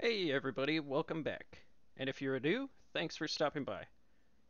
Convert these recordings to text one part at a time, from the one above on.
Hey everybody, welcome back. And if you're new, thanks for stopping by.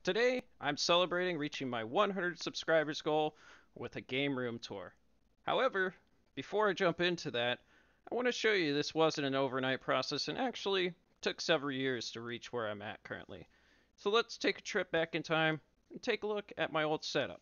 Today, I'm celebrating reaching my 100 subscribers goal with a game room tour. However, before I jump into that, I want to show you this wasn't an overnight process and actually took several years to reach where I'm at currently. So let's take a trip back in time and take a look at my old setup.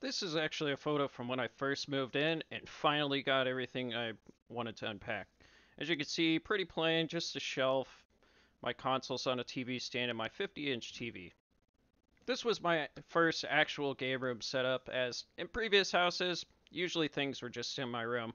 This is actually a photo from when I first moved in and finally got everything I wanted to unpack. As you can see, pretty plain, just a shelf, my consoles on a TV stand, and my 50-inch TV. This was my first actual game room setup, as in previous houses, usually things were just in my room.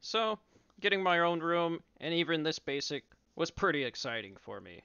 So, getting my own room, and even this basic, was pretty exciting for me.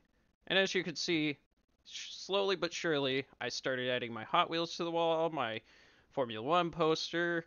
And as you can see, slowly but surely, I started adding my Hot Wheels to the wall, my Formula One poster,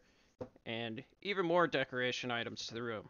and even more decoration items to the room.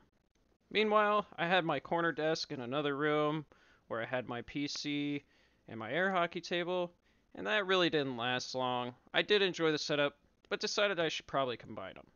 Meanwhile, I had my corner desk in another room where I had my PC and my air hockey table, and that really didn't last long. I did enjoy the setup, but decided I should probably combine them.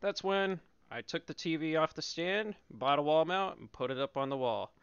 That's when I took the TV off the stand, bought a wall mount, and put it up on the wall.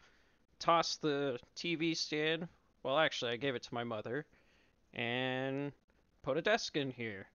Tossed the TV stand, well, actually, I gave it to my mother, and put a desk in here.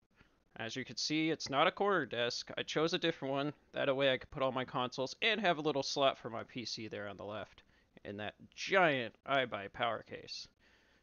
As you can see, it's not a corner desk. I chose a different one. That way I could put all my consoles and have a little slot for my PC there on the left. in that giant iBuy power case.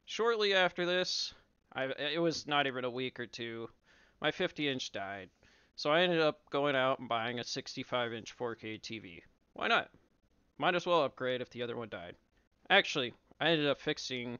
Shortly after this, I, it was not even a week or two, my 50 inch died. So I ended up going out and buying a 65 inch 4K TV. Why not? Might as well upgrade if the other one died. Actually, I ended up fixing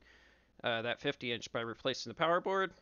uh, that 50 inch by replacing the power board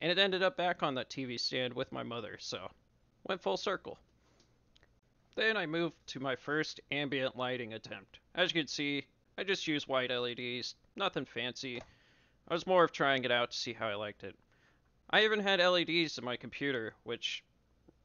and it ended up back on that TV stand with my mother, so went full circle. Then I moved to my first ambient lighting attempt. As you can see, I just used white LEDs, nothing fancy. I was more of trying it out to see how I liked it. I even had LEDs in my computer, which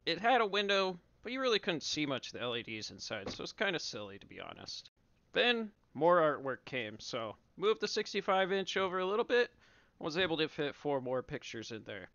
it had a window, but you really couldn't see much of the LEDs inside, so it's kind of silly to be honest. Then more artwork came, so moved the 65 inch over a little bit was able to fit four more pictures in there.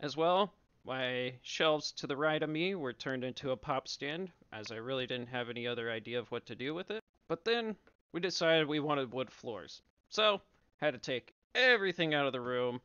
As well, my shelves to the right of me were turned into a pop stand, as I really didn't have any other idea of what to do with it. But then we decided we wanted wood floors. So, had to take everything out of the room,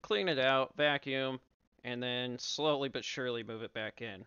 clean it out, vacuum, and then slowly but surely move it back in.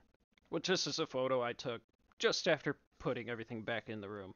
Which this is a photo I took just after putting everything back in the room.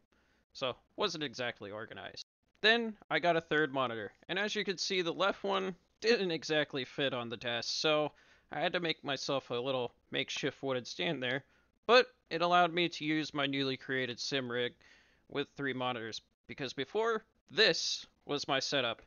So, wasn't exactly organized. Then I got a third monitor, and as you can see, the left one didn't exactly fit on the desk, so I had to make myself a little makeshift wooden stand there, but it allowed me to use my newly created sim rig with three monitors, because before, this was my setup,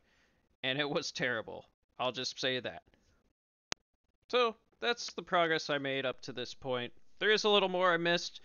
and it was terrible. I'll just say that. So, that's the progress I made up to this point. There is a little more I missed,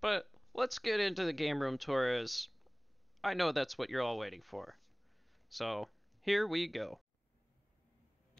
but let's get into the game room tour as I know that's what you're all waiting for. So, here we go.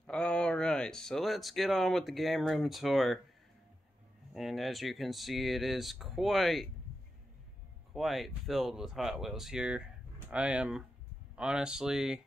Alright, so let's get on with the game room tour. And as you can see, it is quite, quite filled with Hot Wheels here. I am honestly,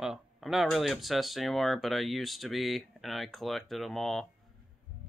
well, I'm not really obsessed anymore, but I used to be, and I collected them all.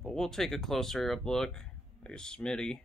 But we'll take a closer up look. There's Smitty.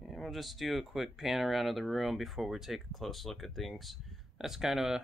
And we'll just do a quick pan around of the room before we take a close look at things. That's kind of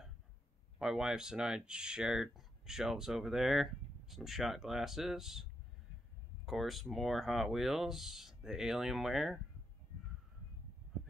my wife's and I shared shelves over there. Some shot glasses. Of course, more Hot Wheels. The Alienware.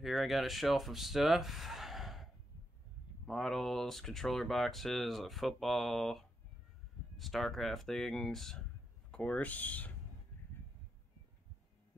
Here I got a shelf of stuff. Models, controller boxes, a football, StarCraft things, of course.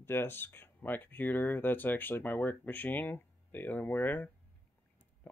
Desk my computer. That's actually my work machine, the Alienware.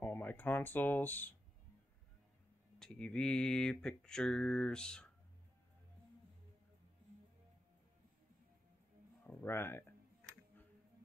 All my consoles, TV, pictures. Alright.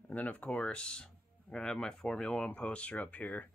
And then, of course, I'm to have my Formula One poster up here.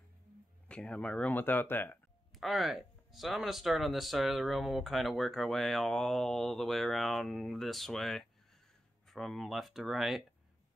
Can't have my room without that. Alright, so I'm going to start on this side of the room and we'll kind of work our way all the way around this way from left to right.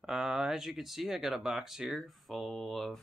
Uh, as you can see, I got a box here full of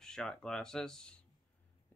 shot glasses.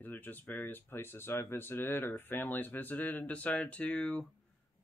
These are just various places I visited or families visited and decided to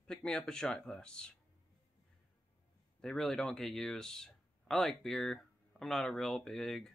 pick me up a shot glass. They really don't get used. I like beer. I'm not a real big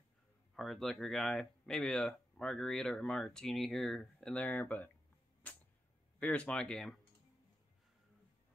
hard liquor guy. Maybe a margarita or martini here and there, but beer's my game.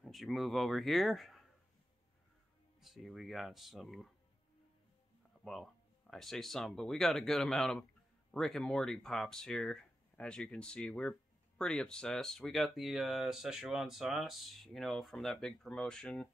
As you move over here, see we got some, well, I say some, but we got a good amount of Rick and Morty pops here. As you can see, we're pretty obsessed. We got the uh, Szechuan sauce, you know, from that big promotion.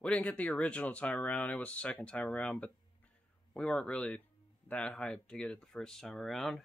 We didn't get the original time around, it was the second time around, but we weren't really that hyped to get it the first time around.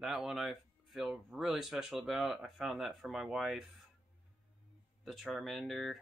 That one I feel really special about. I found that for my wife, the Charmander,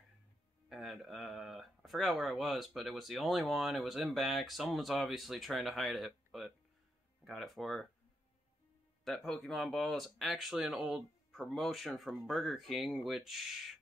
and uh, I forgot where I was, but it was the only one. It was in back. Someone was obviously trying to hide it, but I got it for her. That Pokemon ball is actually an old promotion from Burger King, which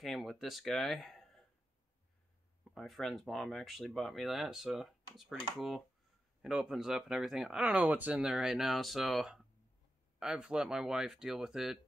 came with this guy. My friend's mom actually bought me that, so it's pretty cool. It opens up and everything. I don't know what's in there right now, so I've let my wife deal with it.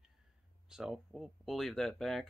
So we'll, we'll leave that back.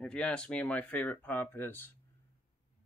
If you ask me, my favorite pop is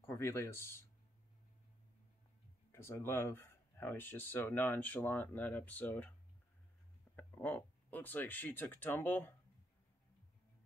Cornvelious. Because I love how he's just so nonchalant in that episode. Well, looks like she took a tumble.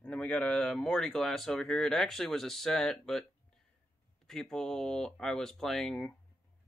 And then we got a Morty glass over here. It actually was a set, but people I was playing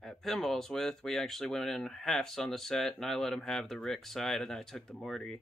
at pinballs with, we actually went in halves on the set, and I let him have the Rick side, and I took the Morty.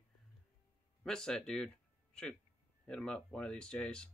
Miss that dude. Should hit him up one of these days.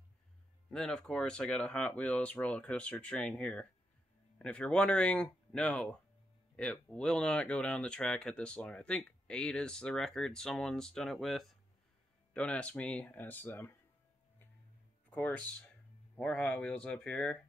Then, of course, I got a Hot Wheels roller coaster train here. And if you're wondering, no, it will not go down the track at this long. I think eight is the record someone's done it with. Don't ask me, ask them. Of course, more Hot Wheels up here.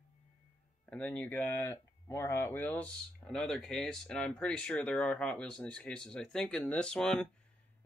And then you got more Hot Wheels, another case, and I'm pretty sure there are Hot Wheels in these cases. I think in this one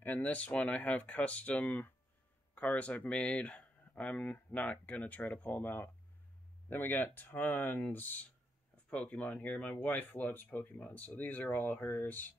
and this one I have custom cars I've made. I'm not gonna try to pull them out. Then we got tons of Pokemon here. My wife loves Pokemon, so these are all hers.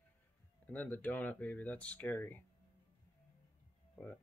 And then the donut baby, that's scary. But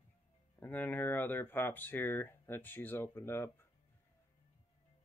and then her other pops here that she's opened up.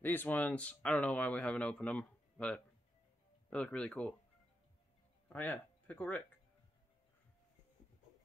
These ones, I don't know why we haven't opened them, but they look really cool. Oh yeah, Pickle Rick.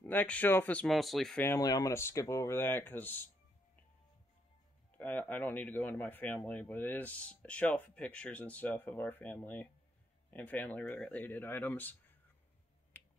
Next shelf is mostly family. I'm going to skip over that because I, I don't need to go into my family, but it is shelf pictures and stuff of our family and family related items.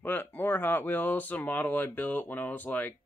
But more Hot Wheels, a model I built when I was like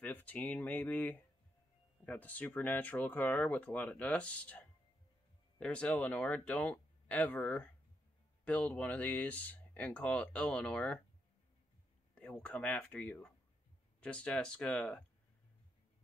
15 maybe. I got the Supernatural car with a lot of dust. There's Eleanor. Don't ever build one of these and call it Eleanor. They will come after you. Just ask, uh,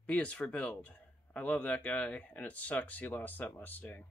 B is for build. I love that guy, and it sucks he lost that Mustang.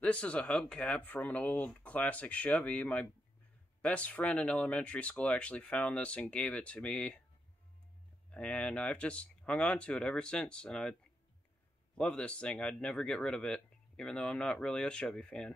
This is a hubcap from an old classic Chevy. My best friend in elementary school actually found this and gave it to me and I've just hung on to it ever since, and I love this thing. I'd never get rid of it, even though I'm not really a Chevy fan.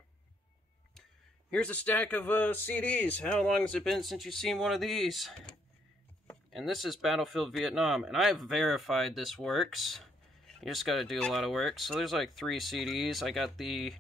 Here's a stack of uh, CDs. How long has it been since you've seen one of these? And this is Battlefield Vietnam, and I've verified this works. You just gotta do a lot of work. So there's like three CDs. I got the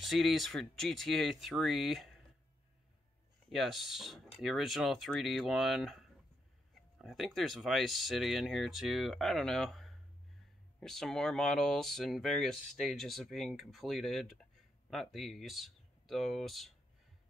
CDs for GTA 3. Yes, the original 3D one. I think there's Vice City in here too. I don't know. Here's some more models in various stages of being completed. Not these. Those.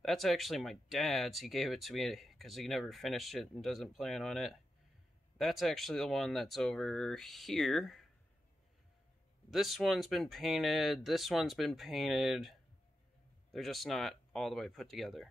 That's actually my dad's. He gave it to me because he never finished it and doesn't plan on it. That's actually the one that's over here. This one's been painted. This one's been painted. They're just not all the way put together.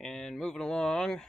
And moving along,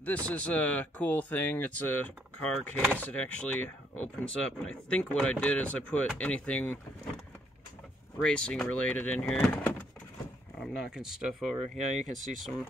this is a cool thing. It's a car case. It actually opens up. And I think what I did is I put anything racing related in here. I'm knocking stuff over. Yeah, you can see some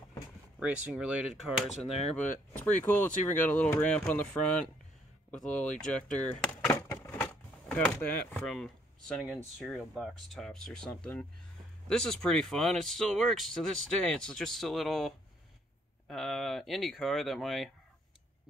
racing related cars in there, but it's pretty cool. It's even got a little ramp on the front with a little ejector. Got that from sending in cereal box tops or something. This is pretty fun. It still works to this day. It's just a little uh, Indy car that my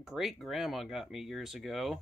great grandma got me years ago.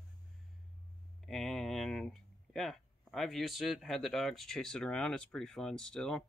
And yeah, I've used it, had the dogs chase it around. It's pretty fun still.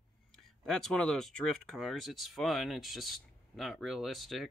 That's one of those drift cars. It's fun, it's just not realistic.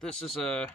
This is a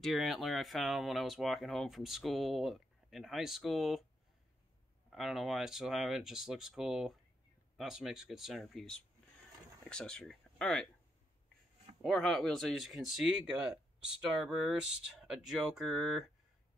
deer antler I found when I was walking home from school in high school. I don't know why I still have it. It just looks cool. Also makes a good centerpiece accessory. Alright. More Hot Wheels as you can see. Got Starburst, a Joker,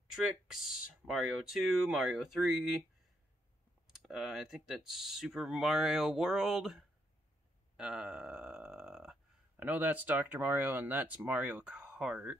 Trix, Mario 2, Mario 3. Uh, I think that's Super Mario World. Uh, I know that's Dr. Mario and that's Mario Kart.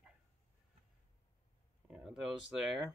Yeah, those there.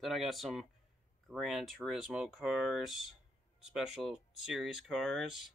Then I got some Gran Turismo cars, special series cars.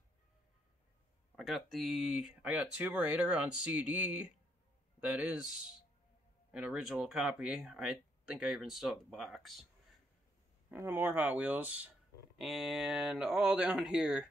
I got the I got Tomb Raider on CD. That is an original copy. I think I even still have the box. Uh, more Hot Wheels. And all down here,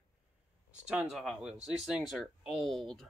it's tons of Hot Wheels. These things are old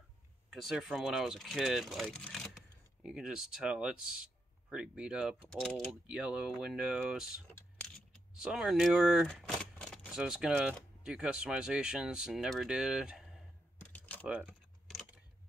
because they're from when I was a kid. Like, you can just tell it's pretty beat up, old yellow windows. Some are newer, so I was gonna do customizations and never did. But,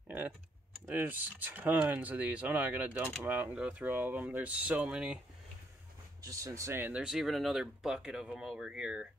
yeah, there's tons of these. I'm not gonna dump them out and go through all of them. There's so many. Just insane. There's even another bucket of them over here.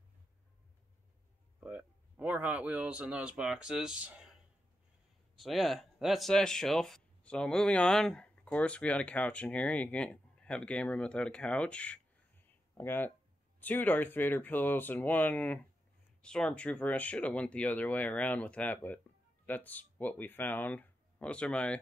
But more Hot Wheels in those boxes. So yeah, that's that shelf. So moving on, of course we got a couch in here. You can't have a game room without a couch. I got two Darth Vader pillows and one Stormtrooper. I should have went the other way around with that, but that's what we found. Those are my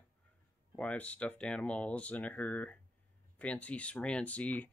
wife's stuffed animals and her fancy smancy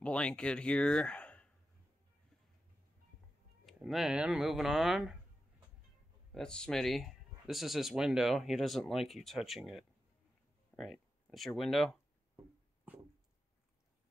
blanket here. And then, moving on, that's Smitty. This is his window. He doesn't like you touching it. Right. That's your window?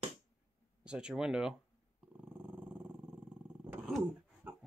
Is that your window?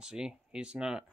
See, he's not.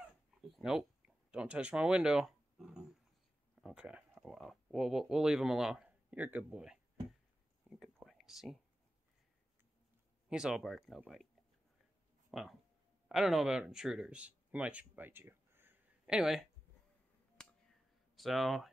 Nope. Don't touch my window. Okay. Well, we'll, we'll, we'll leave him alone. You're a good boy. You're a good boy. See? He's all bark, no bite. Well, I don't know about intruders. He might bite you. Anyway, so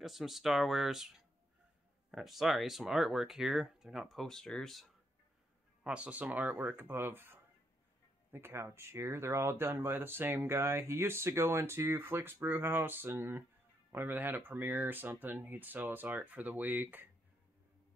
got some Star Wars. Uh, sorry, some artwork here. They're not posters. Also, some artwork above the couch here. They're all done by the same guy. He used to go into Flix Brewhouse and whenever they had a premiere or something, he'd sell his art for the week.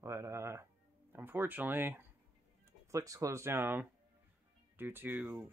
But uh, unfortunately, Flix closed down due to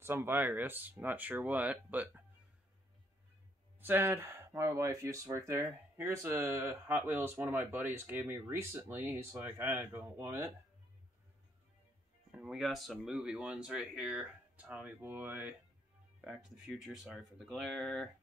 some virus. Not sure what, but sad. My wife used to work there. Here's a Hot Wheels one of my buddies gave me recently. He's like, I don't want it. And we got some movie ones right here. Tommy Boy, Back to the Future, sorry for the glare.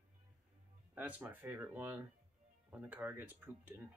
That's my favorite one. When the car gets pooped in.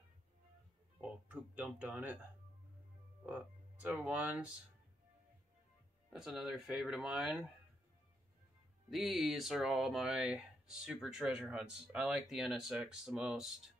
Well, poop dumped on it. But some ones. That's another favorite of mine. These are all my super treasure hunts. I like the NSX the most.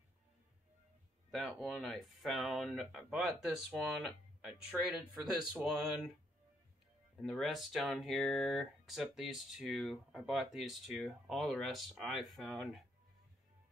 That one I found. I bought this one. I traded for this one. And the rest down here, except these two, I bought these two. All the rest I found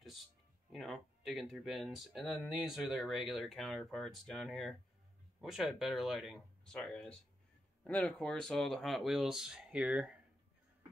just, you know, digging through bins. And then these are their regular counterparts down here. Wish I had better lighting. Sorry, guys. And then, of course, all the Hot Wheels here.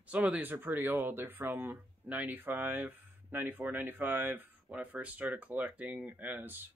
Some of these are pretty old. They're from 95, 94, 95, when I first started collecting as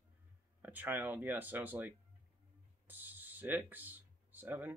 a child. Yes, I was like six, seven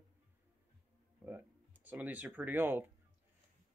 but some of these are pretty old.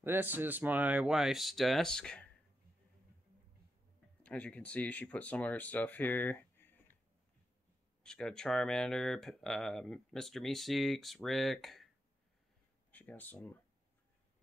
This is my wife's desk. As you can see, she put some of her stuff here. She's got Charmander, um, Mr. Meeseeks, Rick. She got some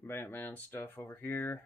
Batman stuff over here.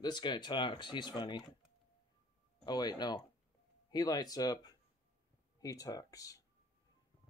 This guy talks. He's funny. Oh, wait, no. He lights up. He talks.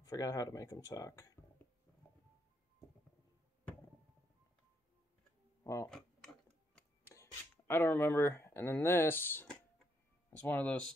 Forgot how to make him talk. Well, I don't remember. And then this is one of those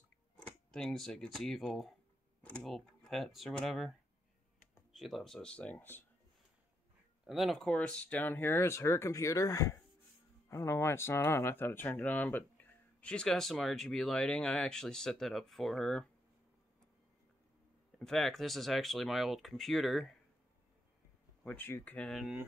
things that gets evil, evil pets or whatever. She loves those things. And then, of course, down here is her computer. I don't know why it's not on. I thought it turned it on, but she's got some RGB lighting. I actually set that up for her. In fact, this is actually my old computer, which you can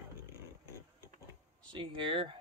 see here.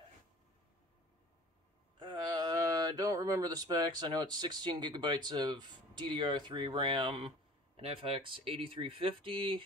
Uh, I don't remember the specs. I know it's 16 gigabytes of DDR3 RAM, an FX 8350,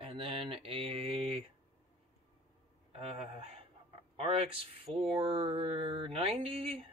and then a uh, RX 490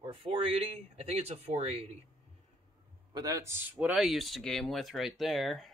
or 480. I think it's a 480. But that's what I used to game with right there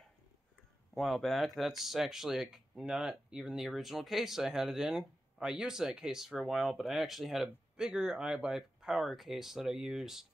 a while back. That's actually a, not even the original case I had it in. I used that case for a while, but I actually had a bigger iBuy power case that I used.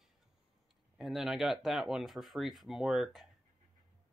And then I got that one for free from work.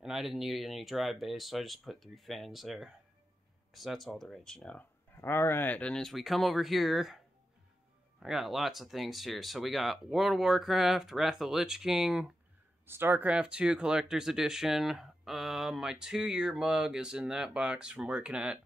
And I didn't need any drive bays, so I just put three fans there. Because that's all the rage now. Alright, and as we come over here, I got lots of things here. So we got World of Warcraft, Wrath of Lich King, StarCraft 2 Collector's Edition. Uh, my two-year mug is in that box from working at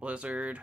Blizzard.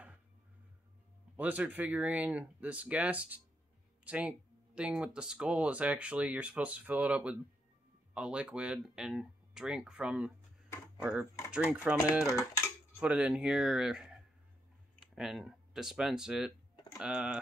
Blizzard figurine. This gas tank thing with the skull is actually, you're supposed to fill it up with a liquid and drink from, or drink from it, or put it in here and dispense it. Uh,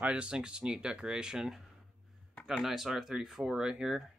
I just think it's neat decoration. Got a nice R34 right here.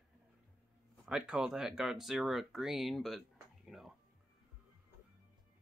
I'd call that God Zero green, but.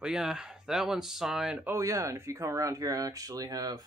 But yeah, that one's signed. Oh yeah, and if you come around here, I actually have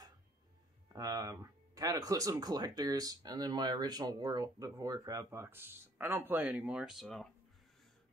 um, Cataclysm Collectors, and then my original World of Warcraft box. I don't play anymore, so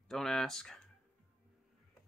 don't ask.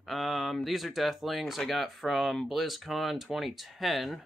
Um, these are Deathlings I got from BlizzCon 2010.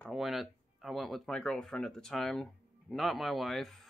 I went at I went with my girlfriend at the time not my wife.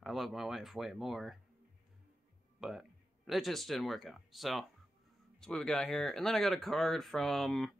I love my wife way more. But it just didn't work out. So that's what we got here. And then I got a card from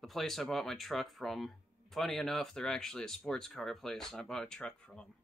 the place I bought my truck from. Funny enough, they're actually a sports car place, and I bought a truck from them.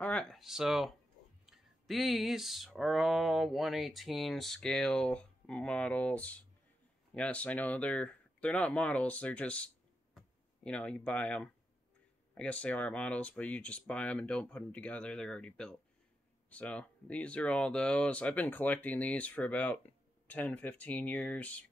Alright, so these are all 118 scale models. Yes, I know they're they're not models, they're just you know, you buy them. I guess they are models, but you just buy them and don't put them together. They're already built. So these are all those. I've been collecting these for about 10, 15 years.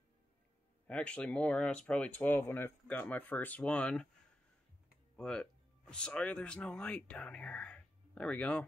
Actually more. I was probably 12 when I got my first one. But I'm sorry there's no light down here. There we go.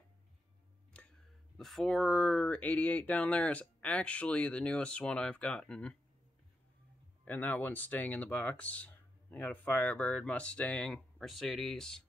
The 488 down there is actually the newest one I've gotten. And that one's staying in the box. I got a Firebird, Mustang, Mercedes.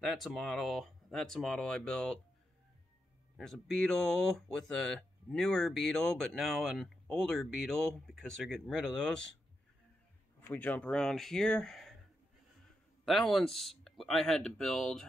That's a model. That's a model I built. There's a Beetle with a newer Beetle, but now an older Beetle because they're getting rid of those. If we jump around here, that one's I had to build.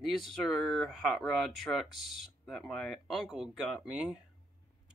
These are hot rod trucks that my uncle got me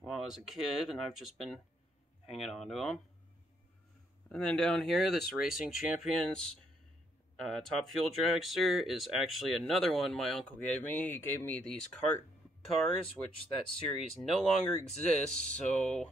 while I was a kid, and I've just been hanging on to them. And then down here, this Racing Champions uh, Top Fuel Dragster is actually another one my uncle gave me. He gave me these kart cars, which that series no longer exists, so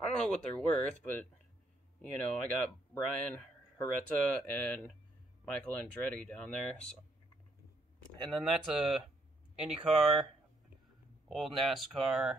I don't know what they're worth, but you know, I got Bryan Herta and Michael Andretti down there. So. And then that's a IndyCar, old NASCAR,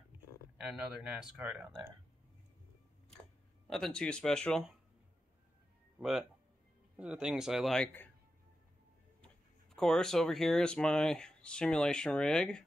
and another NASCAR down there. Nothing too special, but are things I like. Of course, over here is my simulation rig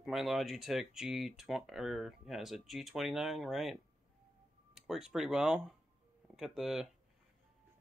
with my Logitech G20 or yeah, is it G29, right? Works pretty well. Got the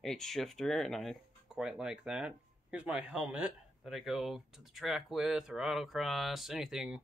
H shifter, and I quite like that. Here's my helmet that I go to the track with, or autocross, anything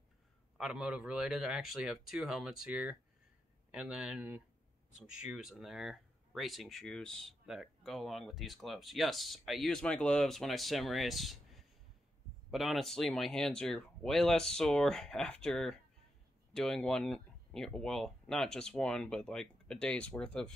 automotive related. I actually have two helmets here and then some shoes in there racing shoes that go along with these gloves yes i use my gloves when i sim race but honestly my hands are way less sore after doing one well not just one but like a day's worth of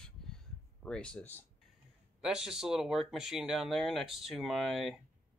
races that's just a little work machine down there next to my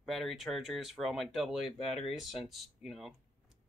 battery chargers for all my AA batteries since you know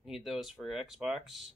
need those for xbox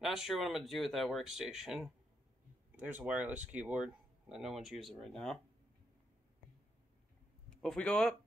Not sure what I'm going to do with that workstation. There's a wireless keyboard that no one's using right now. But if we go up,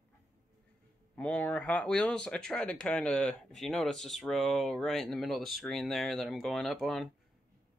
more Hot Wheels. I tried to kind of, if you notice this row right in the middle of the screen there that I'm going up on,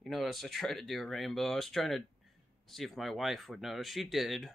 you notice I tried to do a rainbow. I was trying to see if my wife would notice. She did.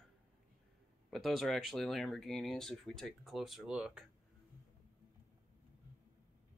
But those are actually Lamborghinis if we take a closer look.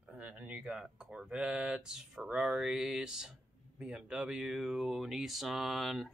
And you got Corvettes, Ferraris, BMW, Nissan,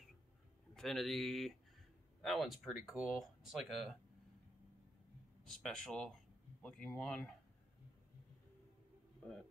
Infiniti. That one's pretty cool. It's like a special looking one. But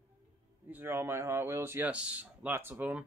these are all my Hot Wheels. Yes, lots of them.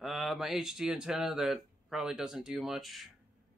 Uh, my HD antenna that probably doesn't do much.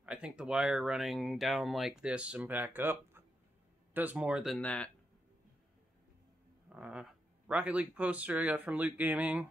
I think the wire running down like this and back up does more than that. Uh, Rocket League poster I got from Loot Gaming.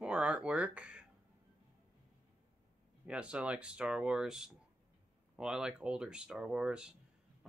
More artwork. Yes, I like Star Wars. Well, I like older Star Wars.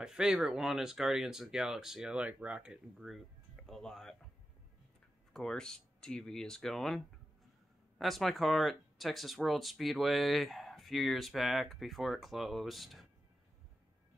My favorite one is Guardians of the Galaxy. I like Rocket and Groot a lot. Of course, TV is going. That's my car at Texas World Speedway a few years back before it closed.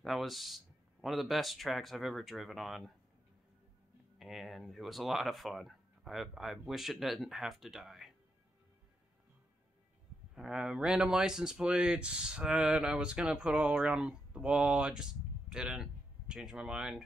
That was one of the best tracks I've ever driven on. And it was a lot of fun. I, I wish it didn't have to die. Uh, random license plates that I was gonna put all around the wall. I just didn't change my mind.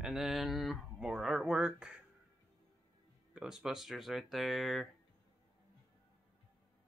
And then more artwork. Ghostbusters right there.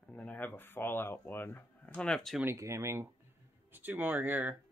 And then I have a Fallout one. I don't have too many gaming. There's two more here.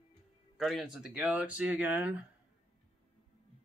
Guardians of the Galaxy again.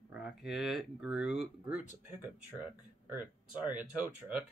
Rocket, Groot. Groot's a pickup truck. Or, sorry, a tow truck.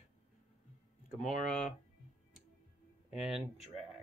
Gamora. And Drax.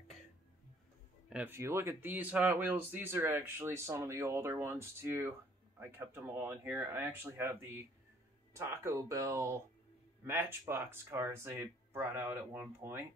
And if you look at these Hot Wheels, these are actually some of the older ones too. I kept them all in here. I actually have the Taco Bell Matchbox cars they brought out at one point.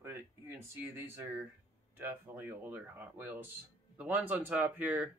But you can see these are definitely older Hot Wheels. The ones on top here,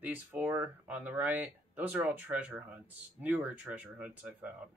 these four on the right, those are all treasure hunts. Newer treasure hunts I found.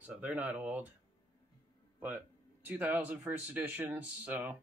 So they're not old. But 2000 first editions, so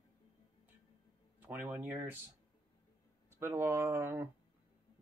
21 years. It's been a long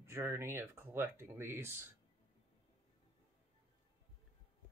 journey of collecting these.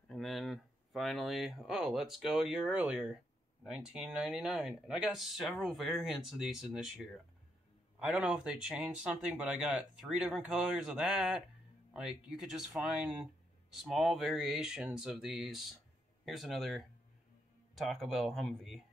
And then finally, oh, let's go a year earlier, 1999. And I got several variants of these in this year. I don't know if they changed something, but I got three different colors of that. Like, you could just find small variations of these. Here's another Taco Bell Humvee.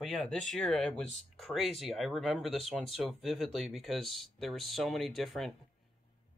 But yeah, this year it was crazy. I remember this one so vividly because there were so many different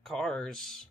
cars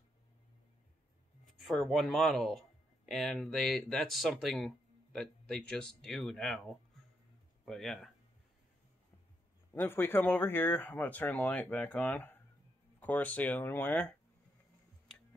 for one model. And they that's something that they just do now. But yeah. And if we come over here, I'm gonna turn the light back on. Of course, the Alienware.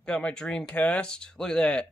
Got my Dreamcast. Look at that.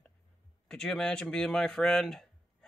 Could you imagine being my friend?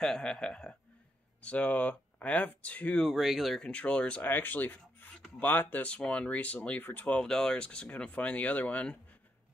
Ha ha ha ha. So I have two regular controllers. I actually bought this one recently for $12 because I couldn't find the other one.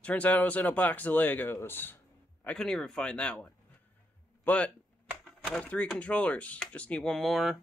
Turns out it was in a box of Legos. I couldn't even find that one. But I have three controllers. Just need one more.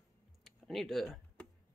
I need to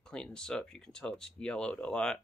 clean this up. You can tell it's yellowed a lot.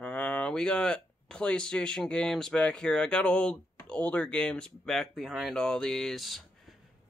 Uh, we got PlayStation games back here. I got old older games back behind all these.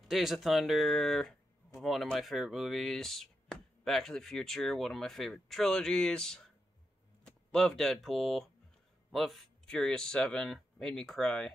Days of Thunder, one of my favorite movies. Back to the Future, one of my favorite trilogies. Love Deadpool. Love Furious 7. Made me cry.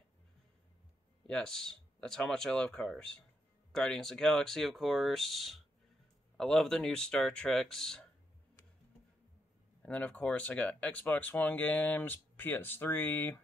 Yes, that's how much I love cars. Guardians of Galaxy, of course. I love the new Star Treks. And then, of course, I got Xbox One games, PS3,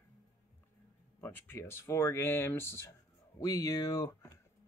bunch of PS4 games, Wii U.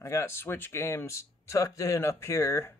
I got Switch games tucked in up here.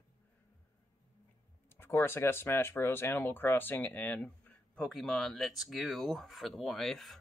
Of course, I got Smash Bros, Animal Crossing, and Pokemon Let's Go for the wife.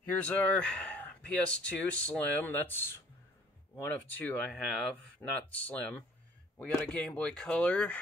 Here's our PS2 Slim. That's one of two I have, not Slim. We got a Game Boy Color.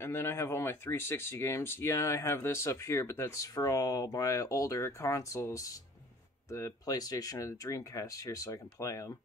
And then I have all my 360 games. Yeah, I have this up here, but that's for all my older consoles. the PlayStation and the Dreamcast here so I can play them.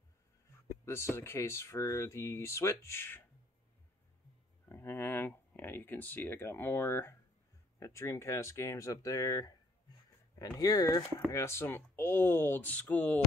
This is a case for the Switch. And yeah, you can see I got more got Dreamcast games up there. And here I got some old school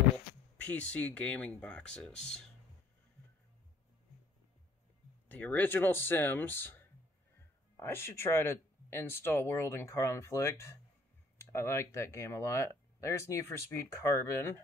PC gaming boxes. The original Sims. I should try to install World in Conflict. I like that game a lot. There's Need for Speed Carbon.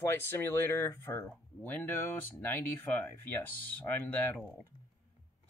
Flight Simulator for Windows 95. Yes, I'm that old.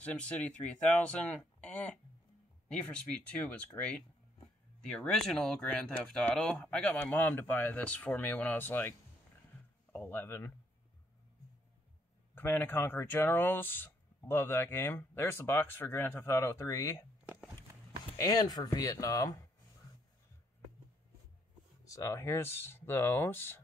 SimCity 3000. Eh. Need for Speed 2 was great. The original Grand Theft Auto. I got my mom to buy this for me when I was like 11. Command and Conquer Generals. Love that game. There's the box for Grand Theft Auto 3 and for Vietnam. So here's those.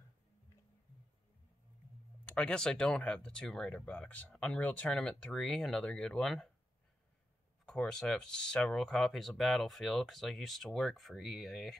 I guess I don't have the Tomb Raider box. Unreal Tournament 3, another good one. Of course, I have several copies of Battlefield because I used to work for EA.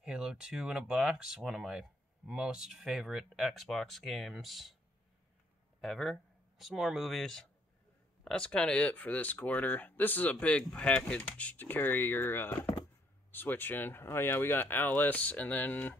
Halo 2 in a box, one of my most favorite Xbox games ever. Some more movies. That's kind of it for this quarter. This is a big package to carry your uh, Switch in. Oh yeah, we got Alice and then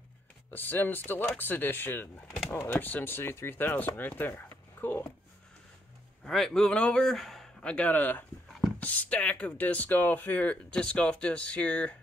the Sims Deluxe Edition. Oh, there's SimCity 3000 right there. Cool. Alright, moving over. I got a stack of disc golf here, disc golf discs here.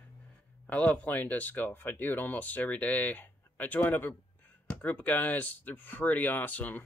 I love playing disc golf. I do it almost every day. I joined up a group of guys. They're pretty awesome.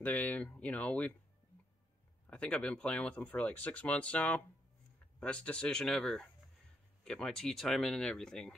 They, you know, we I think I've been playing with them for like six months now. Best decision ever. Get my tee time in and everything.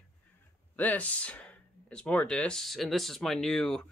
This is more discs, and this is my new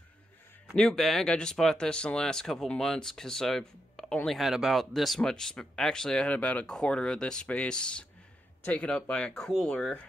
new bag. I just bought this in the last couple months because I've only had about this much. Actually, I had about a quarter of this space taken up by a cooler.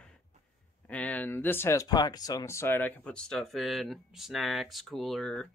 And this has pockets on the side. I can put stuff in snacks, cooler,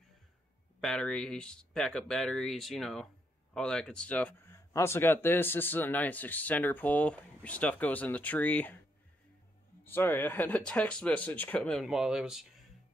batteries, backup batteries, you know, all that good stuff. Also got this. This is a nice extender pole. Your stuff goes in the tree. Sorry, I had a text message come in while I was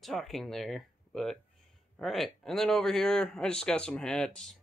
talking there. But, alright. And then over here, I just got some hats,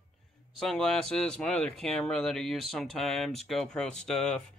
sunglasses, my other camera that I use sometimes, GoPro stuff.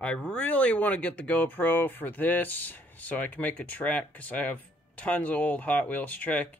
I really want to get the GoPro for this so I can make a track because I have tons of old Hot Wheels track.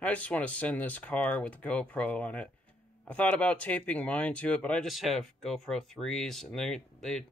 I just want to send this car with the GoPro on it. I thought about taping mine to it, but I just have GoPro 3s and they they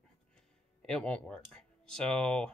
it won't work. So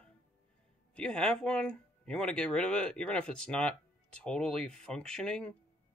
if you have one, you want to get rid of it, even if it's not totally functioning,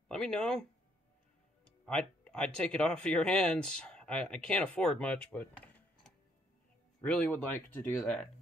let me know. I'd I'd take it off of your hands. I, I can't afford much, but really would like to do that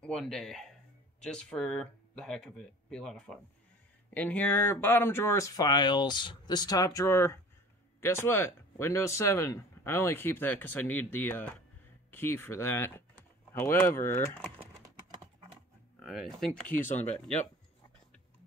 one day. Just for the heck of it. Be a lot of fun. In here, bottom drawer is files. This top drawer Guess what? Windows 7. I only keep that because I need the uh, key for that. However, I think the key's on the back. Yep.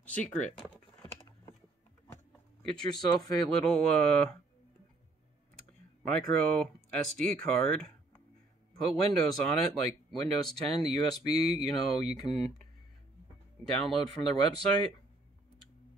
Secret. Get yourself a little uh, micro SD card. Put Windows on it, like Windows 10, the USB, you know, you can download from their website.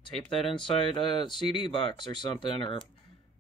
Tape that inside a CD box or something, or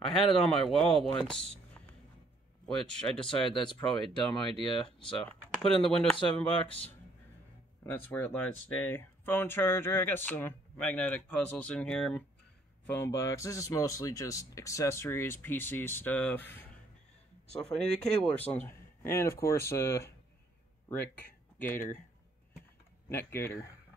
I had it on my wall once, which I decided that's probably a dumb idea. So, put in the Windows 7 box. that's where it lies today. Phone charger, I got some magnetic puzzles in here. Phone box. This is mostly just accessories, PC stuff. So if I need a cable or something. And of course, uh, Rick Gator. Neck Gator.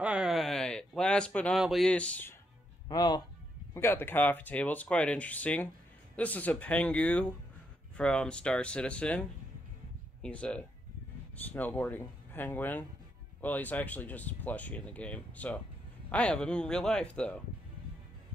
Alright, last but not least, well, we got the coffee table. It's quite interesting. This is a Pengu from Star Citizen. He's a snowboarding penguin. Well, he's actually just a plushie in the game. So, I have him in real life, though.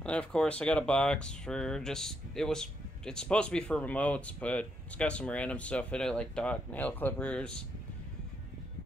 And of course, I got a box for just... It was... It's supposed to be for remotes, but it's got some random stuff in it, like dog nail clippers.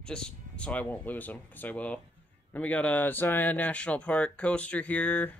Just so I won't lose them, because I will. Then we got a Zion National Park coaster here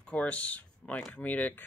Of course, my comedic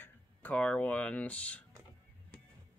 car ones,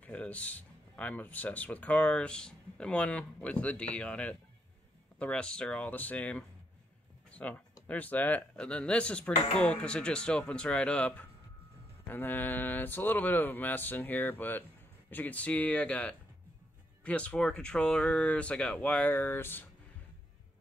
because I'm obsessed with cars, and one with the D on it. the rest are all the same. So there's that. And then this is pretty cool because it just opens right up. And then it's a little bit of a mess in here, but as you can see, I got PS4 controllers, I got wires.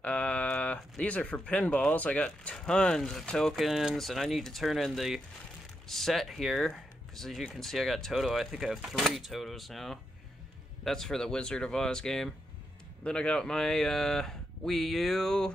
Uh, these are for pinballs. I got tons of tokens, and I need to turn in the set here. Because as you can see, I got Toto. I think I have three Totos now. That's for the Wizard of Oz game. Then I got my uh, Wii U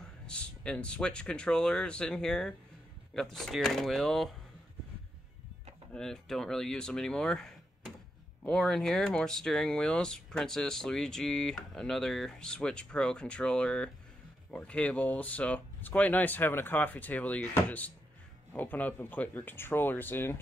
and Switch controllers in here. Got the steering wheel. I don't really use them anymore. More in here, more steering wheels. Princess, Luigi, another Switch Pro controller, more cables. So it's quite nice having a coffee table that you can just open up and put your controllers in.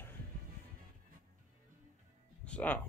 So,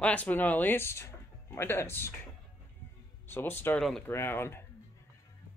last but not least, my desk. So we'll start on the ground.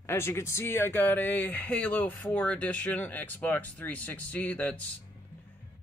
As you can see, I got a Halo 4 edition Xbox 360. That's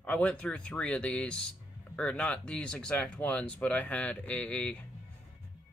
I went through three of these, or not these exact ones, but I had a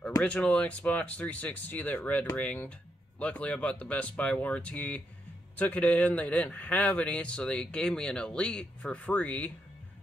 original Xbox 360 that red ringed. Luckily, I bought the Best Buy warranty. Took it in, they didn't have any, so they gave me an Elite for free.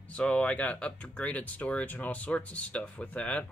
So I got upgraded storage and all sorts of stuff with that.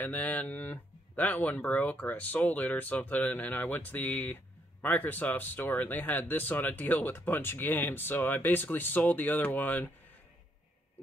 And then that one broke, or I sold it or something, and I went to the Microsoft store and they had this on a deal with a bunch of games. So I basically sold the other one,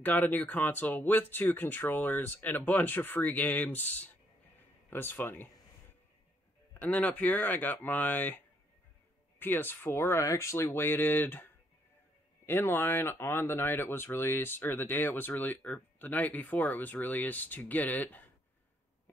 got a new console with two controllers and a bunch of free games. It was funny. And then up here I got my PS4. I actually waited in line on the night it was released or the day it was released or the night before it was released to get it.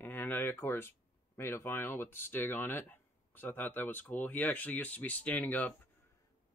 And I of course made a vinyl with the Stig on it because I thought that was cool. He actually used to be standing up,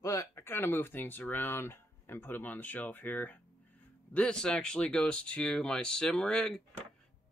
but I kind of moved things around and put him on the shelf here. This actually goes to my sim rig,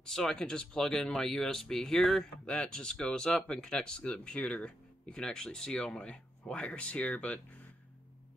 so I can just plug in my USB here. That just goes up and connects to the computer. You can actually see all my wires here, but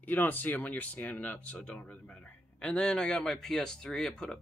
you don't see them when you're standing up, so it don't really matter. And then I got my PS3. I put a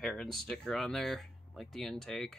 parent sticker on there, like the intake.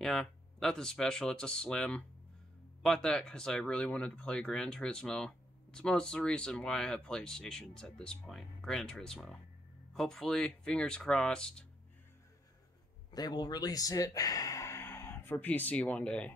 Yeah, nothing special. It's a slim. Bought that because I really wanted to play Gran Turismo. It's most of the reason why I have PlayStations at this point. Gran Turismo. Hopefully, fingers crossed, they will release it for PC one day.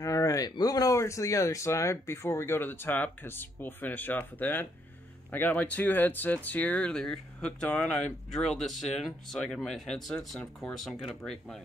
Alright, moving over to the other side before we go to the top, because we'll finish off with that. I got my two headsets here. They're hooked on. I drilled this in so I get my headsets, and of course I'm going to break my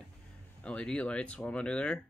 LED lights while I'm under there.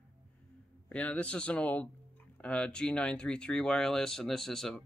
Yeah, this is an old uh, G933 wireless, and this is a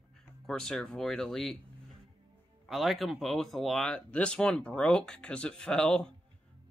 Corsair Void Elite. I like them both a lot. This one broke because it fell,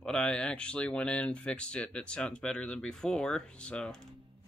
but I actually went in and fixed it. It sounds better than before, so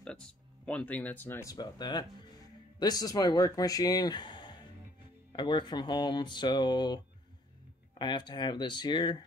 that's one thing that's nice about that. This is my work machine. I work from home, so I have to have this here.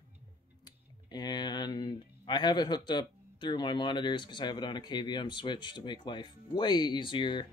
And I have it hooked up through my monitors because I have it on a KVM switch to make life way easier.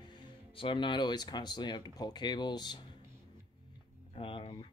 So I'm not always constantly have to pull cables. Um,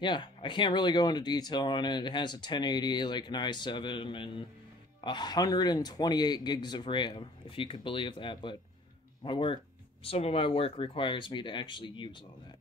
yeah, I can't really go into detail on it. It has a 1080, like an i7, and 128 gigs of RAM, if you could believe that. But my work, some of my work requires me to actually use all that.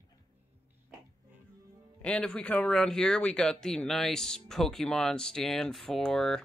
And if we come around here, we got the nice Pokemon stand for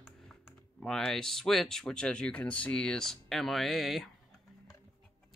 my Switch, which as you can see is MIA.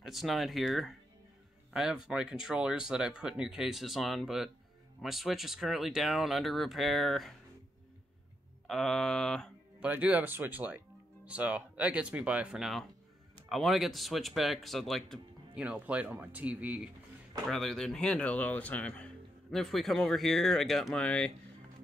It's not here. I have my controllers that I put new cases on, but my Switch is currently down, under repair. Uh, but I do have a Switch Lite, so that gets me by for now. I want to get the Switch back because I'd like to, you know, play it on my TV rather than handheld all the time. If we come over here, I got my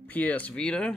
PS Vita.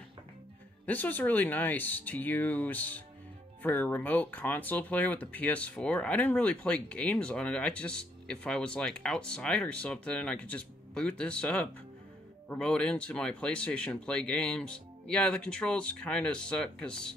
This was really nice to use for remote console play with the PS4. I didn't really play games on it. I just, if I was like outside or something, I could just boot this up, remote into my PlayStation, play games. Yeah, the controls kind of suck because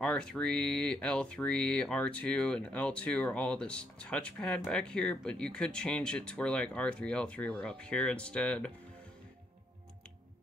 R3, L3, R2, and L2 are all this touchpad back here, but you could change it to where like R3, L3 were up here instead.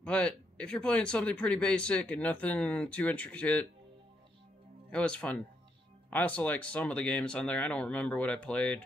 But if you're playing something pretty basic and nothing too intricate, it was fun. I also like some of the games on there. I don't remember what I played.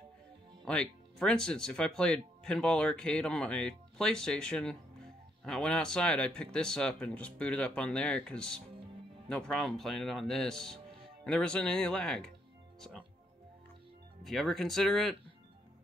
Like, for instance, if I played Pinball Arcade on my PlayStation, and I went outside, I picked this up and just booted up on there because no problem playing it on this. And there wasn't any lag. So, if you ever consider it,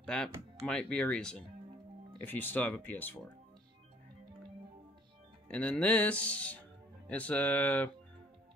that might be a reason. If you still have a PS4. And then this is a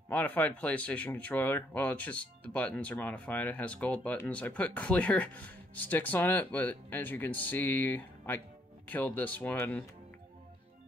modified PlayStation controller. Well, it's just the buttons are modified. It has gold buttons. I put clear sticks on it, but as you can see, I killed this one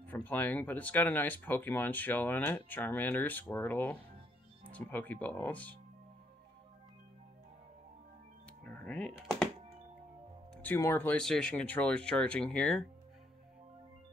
from playing, but it's got a nice Pokemon shell on it. Charmander, Squirtle, some Pokeballs. Alright. Two more PlayStation controllers charging here.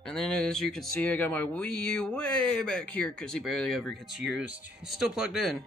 And then as you can see, I got my Wii U way back here because he barely ever gets used. He's still plugged in.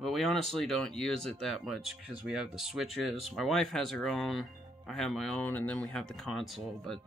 But we honestly don't use it that much because we have the switches. My wife has her own, I have my own, and then we have the console, but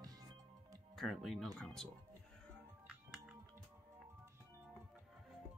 currently no console.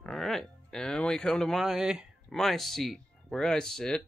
Alright, and we come to my my seat, where I sit.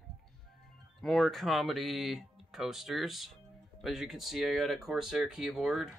More comedy coasters. As you can see, I got a Corsair keyboard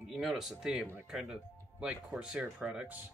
you, notice a theme. I kind of like Corsair products.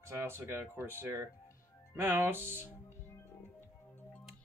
Because I also got a Corsair mouse.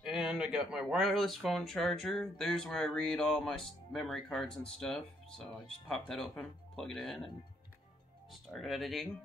And I got my wireless phone charger. There's where I read all my memory cards and stuff. So I just pop that open, plug it in, and start editing.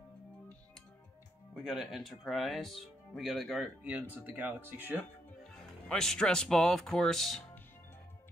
We got an Enterprise. We got a Guardians of the Galaxy ship. My stress ball, of course.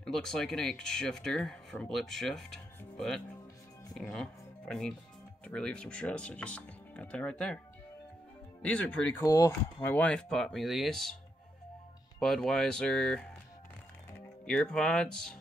It looks like an H shifter from Blip Shift, but you know, if I need to relieve some stress, I just got that right there. These are pretty cool. My wife bought me these. Budweiser earpods.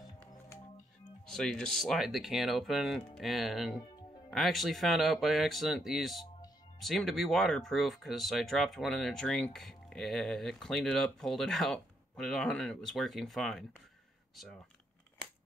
So you just slide the can open, and I actually found out by accident these seem to be waterproof because I dropped one in a drink, it cleaned it up, pulled it out, put it on, and it was working fine. So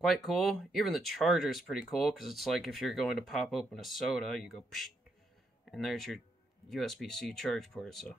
quite cool. Even the charger is pretty cool because it's like if you're going to pop open a soda, you go psh, and there's your USB-C charge port. So,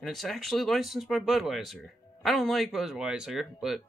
and it's actually licensed by Budweiser. I don't like Budweiser, but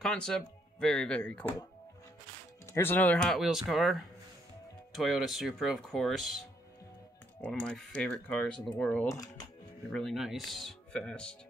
concept very very cool. Here's another Hot Wheels car, Toyota Supra, of course. One of my favorite cars in the world. They're really nice, fast.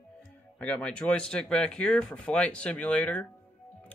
I got my joystick back here for Flight Simulator.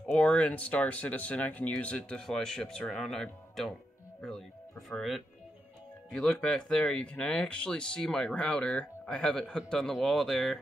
Or in Star Citizen, I can use it to fly ships around. I don't really prefer it. If you look back there, you can actually see my router. I have it hooked on the wall there,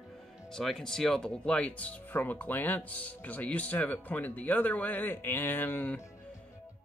so I can see all the lights from a glance, because I used to have it pointed the other way, and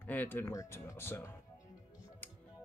it didn't work too well, so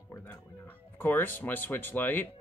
we're that way. Of course, my Switch Lite.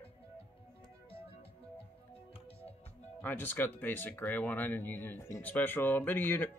I just got the basic gray one. I didn't need anything special. Mini unit,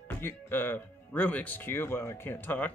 uh, Rubik's Cube. Well, I can't talk.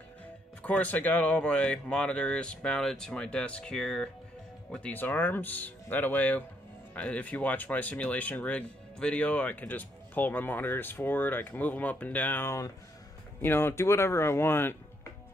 Of course, I got all my monitors mounted to my desk here with these arms. That way, if you watch my simulation rig video, I can just pull my monitors forward. I can move them up and down. You know, do whatever I want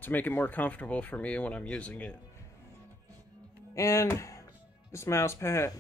to make it more comfortable for me when I'm using it. And this mouse pad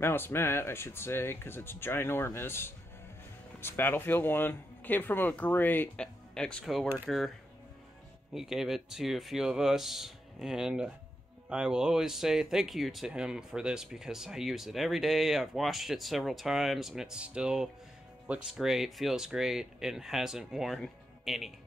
mouse mat, I should say, because it's ginormous. It's Battlefield 1. Came from a great ex coworker. He gave it to a few of us, and I will always say thank you to him for this because I use it every day. I've washed it several times, and it still looks great, feels great, and hasn't worn any.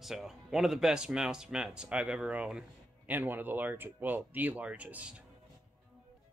So, one of the best mouse mats I've ever owned, and one of the largest, well, the largest.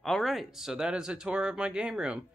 Alright, so that is a tour of my game room.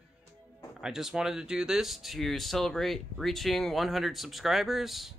I just wanted to do this to celebrate reaching 100 subscribers,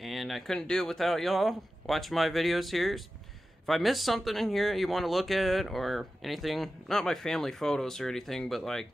and I couldn't do it without y'all watching my videos here. If I missed something in here you want to look at, or anything, not my family photos or anything, but like,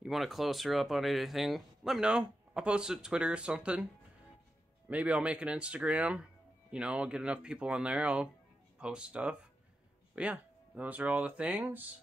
you want to closer up on anything, let me know. I'll post it to Twitter or something. Maybe I'll make an Instagram. You know, I'll get enough people on there, I'll post stuff. But yeah, those are all the things.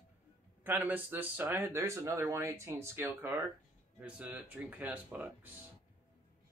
Kind of missed this side. There's another 118 scale car. There's a Dreamcast box.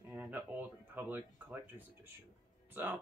And an Old Republic Collector's Edition. So,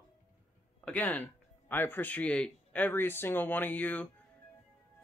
again, I appreciate every single one of you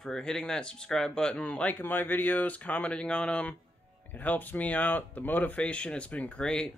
for hitting that subscribe button, liking my videos, commenting on them, It helps me out. The motivation has been great.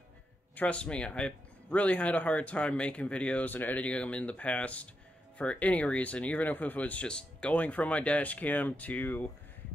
Trust me, I really had a hard time making videos and editing them in the past for any reason, even if it was just going from my dash cam to,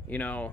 you know,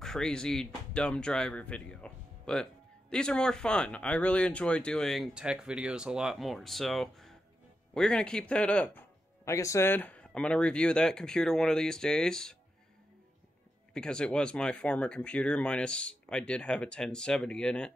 crazy dumb driver video. But these are more fun. I really enjoy doing tech videos a lot more, so we're going to keep that up. Like I said, I'm going to review that computer one of these days because it was my former computer, minus I did have a 1070 in it.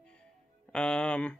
Um,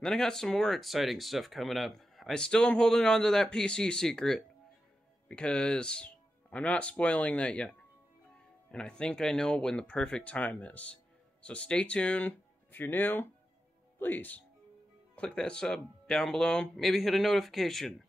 then I got some more exciting stuff coming up. I still am holding on to that PC secret because I'm not spoiling that yet. And I think I know when the perfect time is. So stay tuned. If you're new, please click that sub down below. Maybe hit a notification.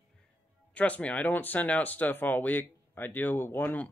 Trust me, I don't send out stuff all week. I deal with one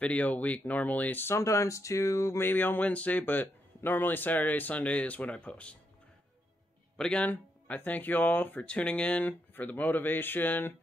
video a week normally, sometimes two, maybe on Wednesday, but normally Saturday, Sunday is when I post. But again, I thank you all for tuning in, for the motivation,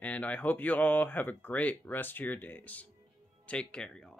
and I hope you all have a great rest of your days. Take care, y'all.